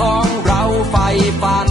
ของเราไฟฝัน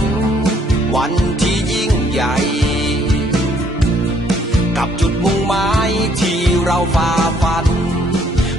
วันที่ยิ่งใหญ่ กับจุดมุ่งหมายที่เราฝ่าฟัน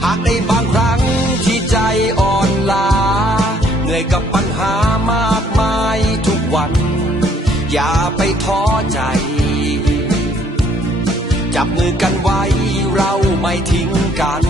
หากในบางครั้งที่ใจอ่อนล้าเหนื่อยกับปัญหามากมายทุกวัน อย่าไปท้อใจ จับมือกันไว้เราไม่ทิ้งกัน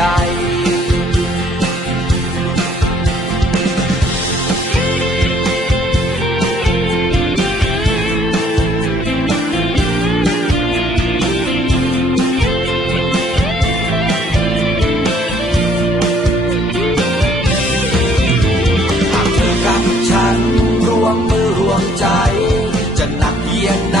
ไหน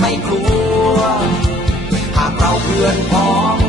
ไม่กลัว หากเราเพื่อนพ้อง